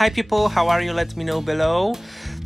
Hi people, how are you? Let me know below.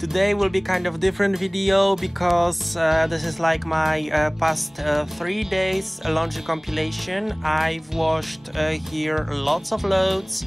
Today will be kind of different video because uh, this is like my uh, past uh, three days laundry compilation. I've washed uh, here lots of loads,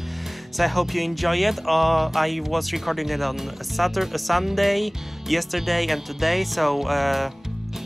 so I hope you enjoy it. Uh, I was recording it on Saturday, Sunday, yesterday, and today, so uh,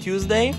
Tuesday.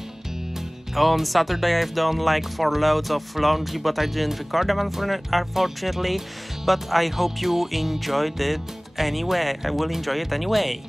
On Saturday I've done like four loads of laundry but I didn't record them unfortunately but I hope you enjoyed it anyway. I will enjoy it anyway.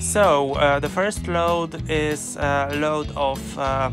So uh, the first load is a load of uh,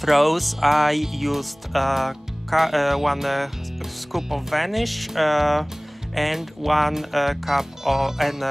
throws. I used uh, uh one uh, scoop of Vanish uh, and one cup of and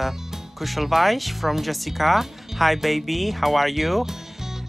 Kuschelweich from Jessica. Hi baby. How are you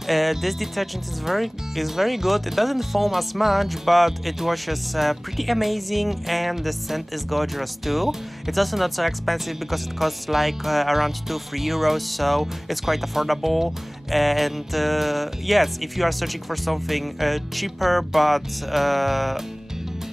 uh, this detergent is very is very good. It doesn't foam as much, but it washes uh, pretty amazing, and the scent is gorgeous too. It's also not so expensive because it costs like uh, around two three euros, so it's quite affordable. And uh, yes, if you are searching for something uh, cheaper but uh,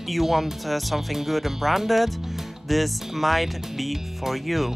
you want something good and branded, this might be for you.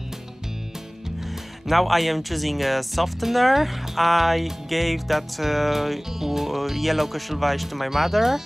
Now I am choosing a softener. I gave that uh, yellow Kuschelweich to my mother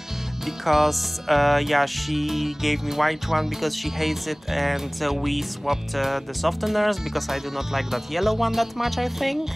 because uh, yeah she gave me white one because she hates it and uh, we swapped uh, the softeners because I do not like that yellow one that much I think.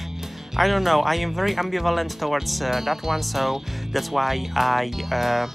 I don't know. I am very ambivalent towards uh, that one so that's why I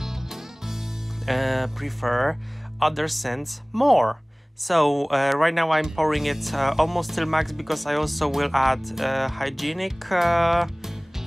uh, prefer other scents more so uh, right now I'm pouring it uh, almost till max because I also will add uh, hygienic uh,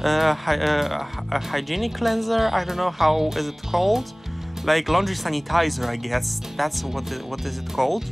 uh, hy uh, hygienic cleanser. I don't know how is it called, like laundry sanitizer. I guess that's what what is it called.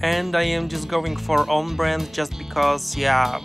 And I am just going for on brand just because yeah.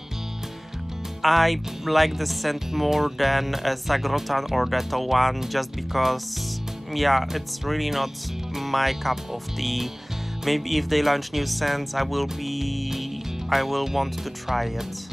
I like the scent more than Sagrotan or Dettol one just because yeah it's really not my cup of tea. Maybe if they launch new scents, I will be... I will want to try it.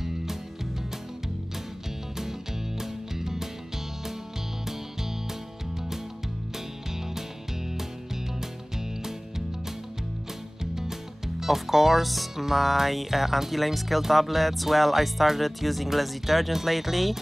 Of course, my uh, anti-lime scale tablets, well, I started using less detergent lately.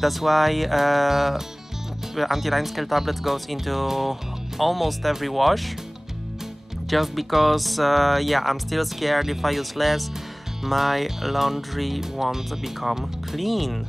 That's why uh, anti-lime scale tablet goes into almost every wash. Just because uh, yeah I'm still scared if I use less my laundry won't become clean.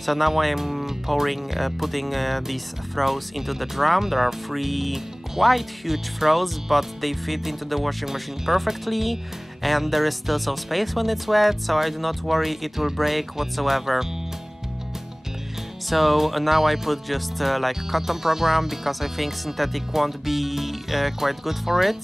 So now I am pouring uh, putting uh, these throws into the drum. There are three quite huge throws but they fit into the washing machine perfectly. And there is still some space when it's wet so I do not worry it will break whatsoever so uh, now I put just uh, like cotton program because I think synthetic won't be uh, quite good for it.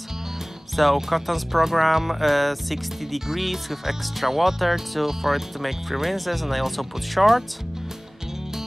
So cotton's program uh, 60 degrees with extra water to for it to make three rinses and I also put short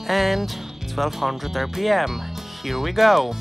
and 1200 rpm. Here we go.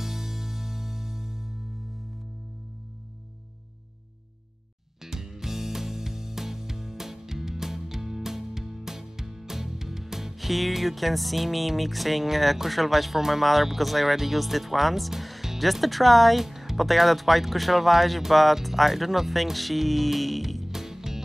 Here you can see me mixing uh, Kuschelweich for my mother because I already used it once, just to try, but I added white Kuschelweich, but I do not think she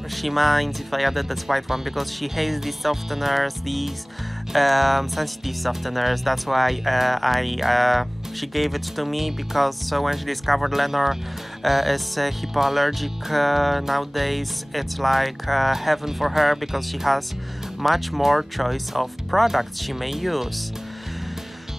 she minds if I added this white one because she hates these softeners, these um, sensitive softeners. That's why uh, I uh, she gave it to me because so when she discovered Lenor uh, is uh, hypoallergic uh, nowadays, it's like uh, heaven for her because she has much more choice of products she may use.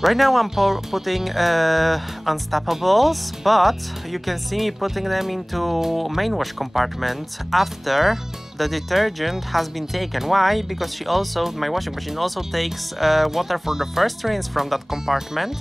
Right now I'm putting uh, Unstoppables, but you can see me putting them into main wash compartment after the detergent has been taken. Why? Because she also, my washing machine also takes uh, water for the first rinse from that compartment.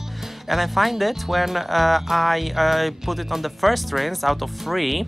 And I find it when uh, I uh, put it on the first rinse out of three,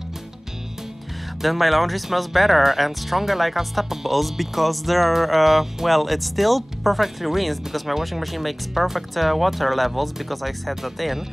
then my laundry smells better and stronger like Unstoppables because they're, uh, well, it's still perfectly rinsed because my washing machine makes perfect uh, water levels because I set that in.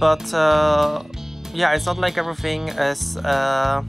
But uh, yeah, it's not like everything is, uh,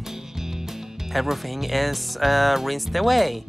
everything is uh, rinsed away.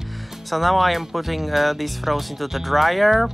So now I am putting uh, these throws into the dryer.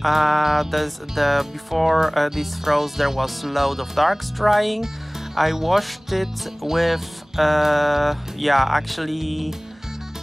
the before these throws there was a load of darks drying I washed it with, uh, yeah, actually,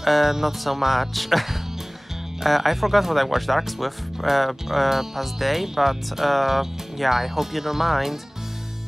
uh, not so much. uh, I forgot what I washed darks with uh, uh, past day, but uh, yeah, I hope you don't mind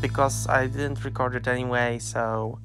because I didn't record it anyway, so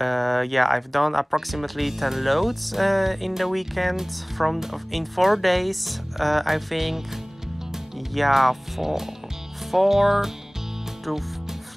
yeah, I've done approximately 10 loads in the weekend from in four days. I think, yeah, four, four to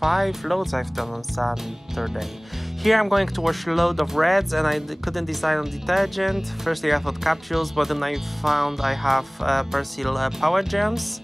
five loads I've done on Saturday. Here I'm going to wash a load of reds and I couldn't decide on detergent. Firstly I thought capsules, but then I found I have uh, Persil uh, Power Gems.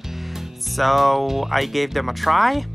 So I gave them a try.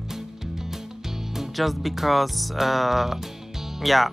Just because uh, yeah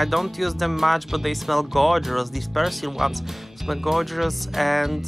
I don't use them much but they smell gorgeous these Persil ones smell gorgeous and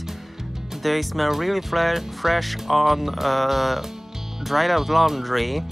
they smell really fresh on uh, dried out laundry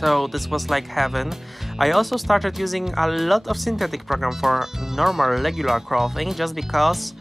so this was like heaven I also started using a lot of synthetic program for normal regular clothing just because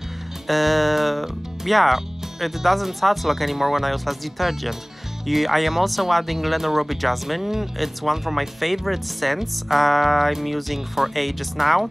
uh, yeah it doesn't look anymore when I use less detergent you, I am also adding Lenor Ruby Jasmine. It's one of my favorite scents I'm using for ages now.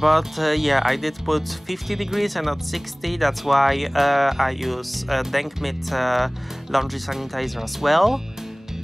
But uh, yeah, I did put 50 degrees and not 60. That's why uh, I use uh, Denkmit uh, laundry sanitizer as well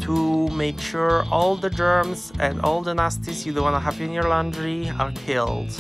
to make sure all the germs and all the nasties you don't want to have in your laundry are killed,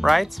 right?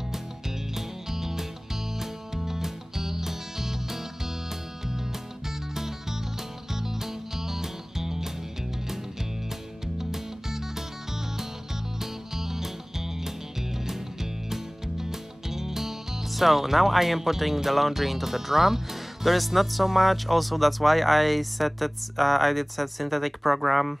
So now I am putting the laundry into the drum. There is not so much, also that's why I set that uh, I did set synthetic program.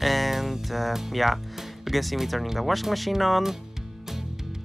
And uh, yeah, you can see me turning the washing machine on.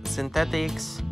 Synthetics,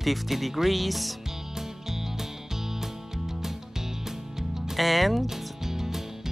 50 degrees. And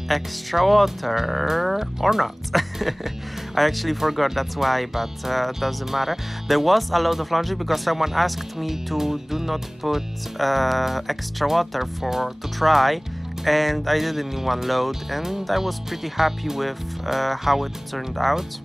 extra water or not. I actually forgot that's why, but uh, doesn't matter. There was a lot of laundry because someone asked me to do not put uh, extra water for to try, and I did it in one load, and I was pretty happy with uh, how it turned out.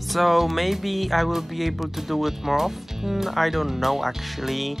So maybe I will be able to do it more often. I don't know actually,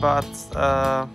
but uh,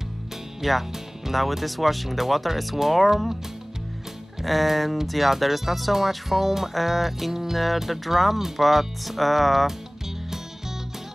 yeah. Now it is washing. The water is warm and yeah there is not so much foam uh, in uh, the drum but uh,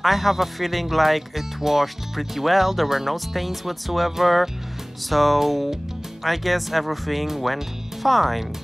I have a feeling like it washed pretty well. There were no stains whatsoever. So I guess everything went fine.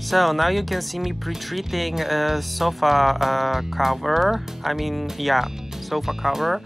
So now you can see me pre-treating a sofa uh, cover. I mean yeah sofa cover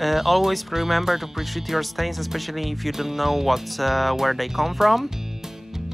uh, always remember to pre-treat your stains, especially if you don't know what uh, where they come from.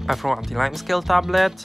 I from anti-lime scale tablet.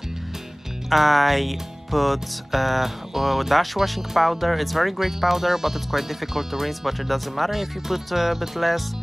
I put uh, Dash washing powder. It's very great powder, but it's quite difficult to rinse, but it doesn't matter if you put a bit less.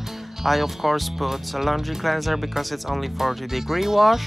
I of course put a laundry cleanser because it's only 40 degree wash.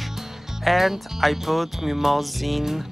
And I put Mimosin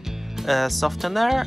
uh, softener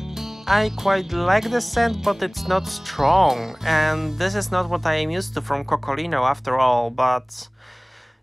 I quite like the scent, but it's not strong, and this is not what I am used to from Coccolino after all, but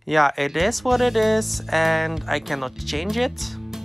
yeah, it is what it is, and I cannot change it,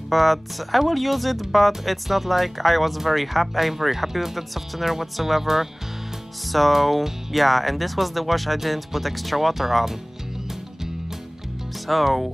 but I will use it, but it's not like I was very happy, I'm very happy with that softener whatsoever, so yeah, and this was the wash I didn't put extra water on, so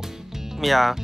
yeah,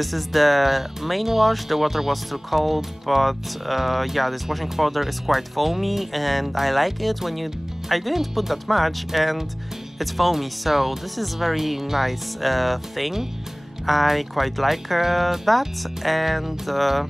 this is the main wash, the water was too cold, but uh, yeah, this washing powder is quite foamy and I like it when you... I didn't put that much and it's foamy, so this is a very nice uh, thing. I quite like uh, that and uh,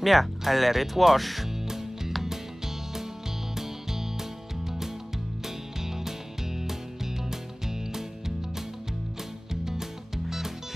yeah, I let it wash.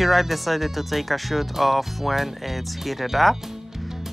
Here I decided to take a shoot off when it's heated up.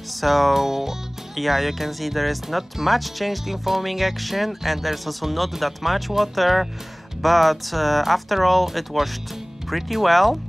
So yeah you can see there is not much changed in foaming action and there's also not that much water but uh, after all it washed pretty well.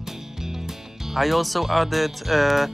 I also added uh,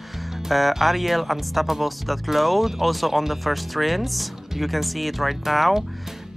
uh, Ariel Unstoppables to that load also on the first rinse. You can see it right now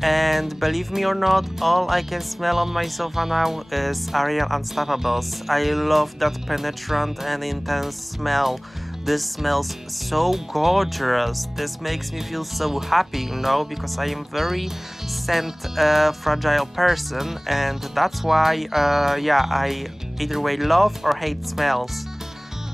and believe me or not, all I can smell on my sofa now is Ariel Unstoppables. I love that penetrant and intense smell. This smells so gorgeous. This makes me feel so happy, you know, because I am very scent uh, fragile person and that's why, uh, yeah, I either way love or hate smells.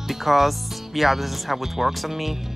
Because, yeah, this is how it works on me.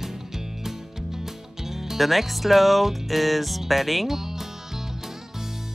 The next load is bedding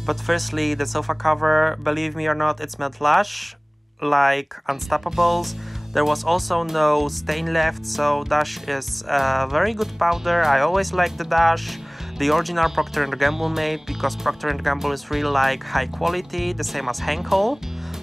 but firstly, the sofa cover, believe me or not, it smelled lush, like Unstoppables. There was also no stain left, so Dash is a very good powder. I always like the Dash. The original Procter & Gamble made, because Procter & Gamble is really like high quality, the same as Henkel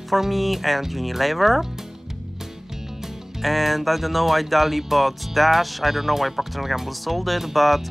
for me and Unilever. And I don't know why Dalli bought Dash, I don't know why Procter & Gamble sold it, but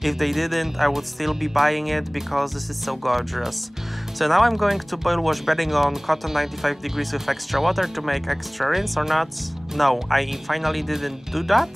if they didn't, I would still be buying it because this is so gorgeous. So now I'm going to boil wash bedding on cotton 95 degrees with extra water to make extra rinse or not. No, I finally didn't do that.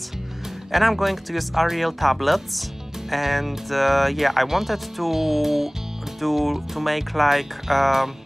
And I'm going to use Ariel tablets. And uh, yeah, I wanted to do to make like um,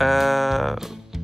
uh,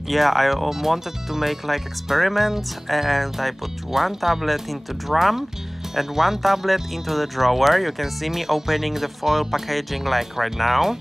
yeah, I wanted to make like experiment and I put one tablet into drum and one tablet into the drawer. You can see me opening the foil packaging like right now.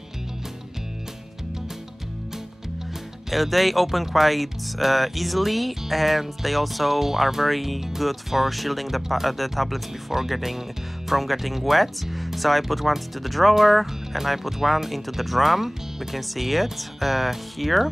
Uh, they open quite uh, easily and they also are very good for shielding the, uh, the tablets before getting from getting wet. So I put one into the drawer and I put one into the drum. We can see it uh, here.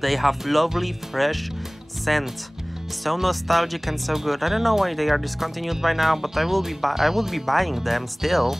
They have lovely fresh scent so nostalgic and so good. I don't know why they are discontinued by now, but I will be I will be buying them still.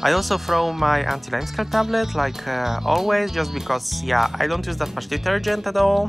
I also throw my anti-limescale tablet like uh, always, just because yeah, I don't use that much detergent at all.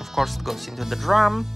Of course, it goes into the drum.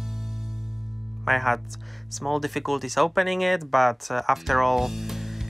I had small difficulties opening it, but uh, after all,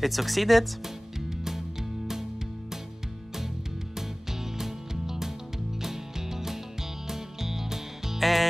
it succeeded.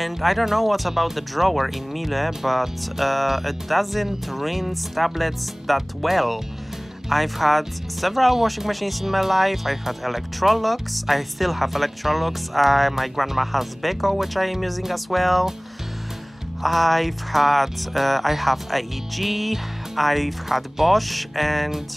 And I don't know what's about the drawer in Miele, but uh, it doesn't rinse tablets that well. I've had several washing machines in my life. I've had Electrolux. I still have Electrolux. Uh, my grandma has Beko, which I am using as well. I've had, uh, I have AEG. I've had Bosch, and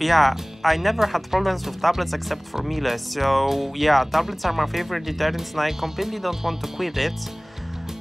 yeah, I never had problems with tablets except for Miele, so yeah, tablets are my favorite detergents and I completely don't want to quit it.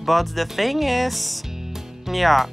But the thing is, yeah,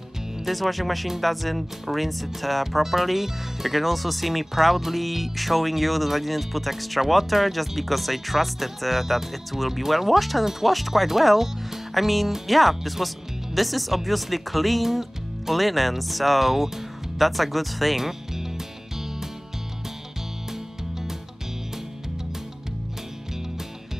this washing machine doesn't rinse it uh, properly. You can also see me proudly showing you that I didn't put extra water just because I trusted uh, that it will be well washed and it washed quite well. I mean, yeah, this was this is obviously clean linen, so that's a good thing.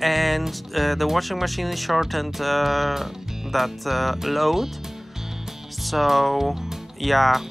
And uh, the washing machine shortened uh, that uh, load. So yeah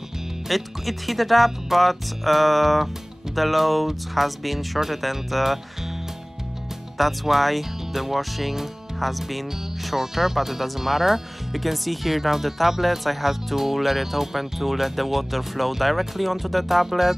it, it heated up but the load has been shorted and that's why the washing has been shorter but it doesn't matter. You can see here now the tablets. I have to let it open to let the water flow directly onto the tablet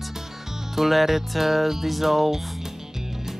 to let it uh, dissolve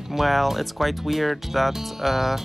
well, it's quite weird that uh,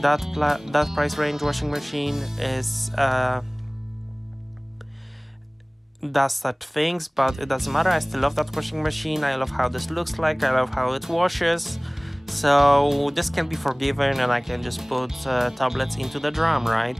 that that price range washing machine is uh, does such things, but it doesn't matter. I still love that washing machine. I love how this looks like. I love how it washes. So this can be forgiven, and I can just put uh, tablets into the drum, right?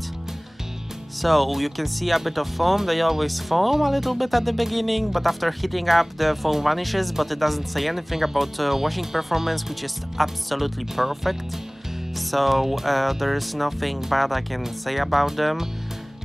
So you can see a bit of foam, they always foam a little bit at the beginning, but after heating up the foam vanishes, but it doesn't say anything about uh, washing performance, which is absolutely perfect. So uh, there's nothing bad I can say about them.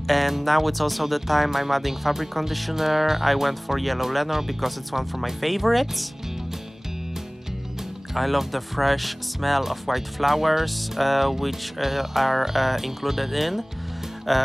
And now it's also the time I'm adding fabric conditioner. I went for Yellow Lenor because it's one of my favorites. I love the fresh smell of white flowers, uh, which uh, are uh, included in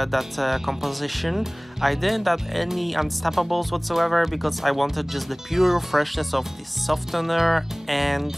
that uh, composition. I didn't add any unstoppables whatsoever because I wanted just the pure freshness of the softener and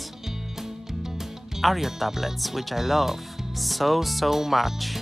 Ariel tablets, which I love. so so much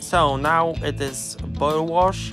so now it is boil wash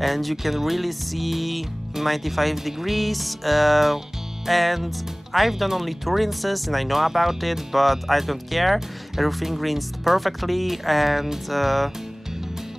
and you can really see 95 degrees uh, and I've done only two rinses and I know about it but I don't care. Everything rinsed perfectly and uh,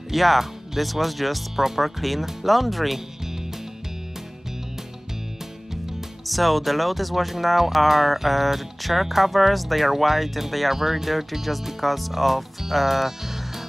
yeah this was just proper clean laundry. So the Lotus washing now are uh, chair covers. They are white and they are very dirty just because of uh,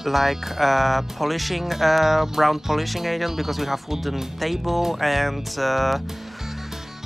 like uh, polishing uh, brown polishing agent because we have wooden table and uh,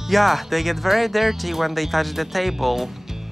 yeah they get very dirty when they touch the table.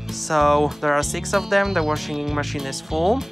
So there are six of them the washing machine is full.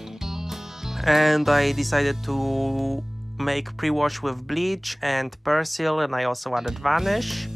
And I decided to make pre-wash with bleach and Persil and I also added Vanish.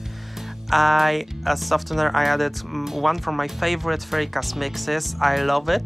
I as softener I added mm, one from my favorite Fricas mixes. I love it.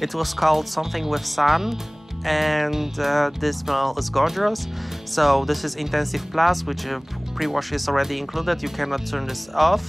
It was called something with sun and uh, this smell is gorgeous. So this is intensive plus which uh, pre-wash is already included. You cannot turn this off.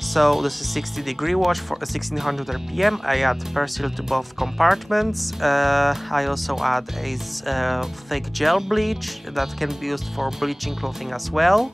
So this is 60 degree wash for 1600 rpm i add persil to both compartments. Uh, i also add a uh, thick gel bleach that can be used for bleaching clothing as well.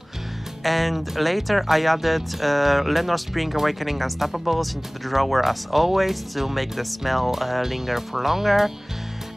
And later I added uh, Lenor Spring Awakening Unstoppables into the drawer as always to make the smell uh, linger for longer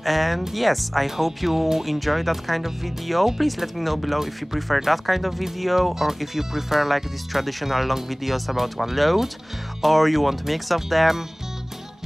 and yes i hope you enjoy that kind of video. Please let me know below if you prefer that kind of video or if you prefer like these traditional long videos about one load or you want mix of them.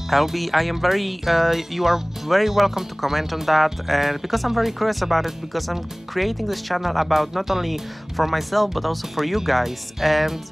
I'll be I am very uh, you are very welcome to comment on that and because I'm very curious about it because I'm creating this channel about not only for myself but also for you guys. And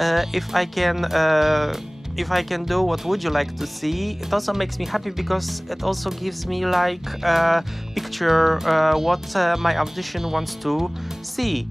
uh, if I can uh, if I can do what would you like to see it also makes me happy because it also gives me like a picture uh, what uh, my audition wants to see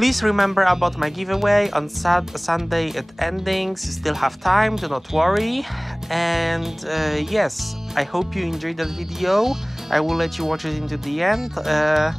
Please remember about my giveaway on Sunday at endings. You still have time, do not worry. And uh, yes, I hope you enjoyed that video. I will let you watch it into the end. Uh,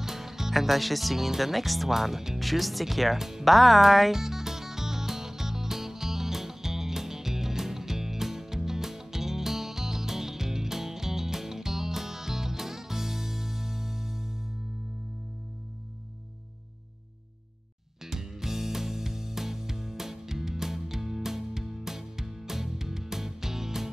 and I shall see you in the next one. Choose take care. Bye!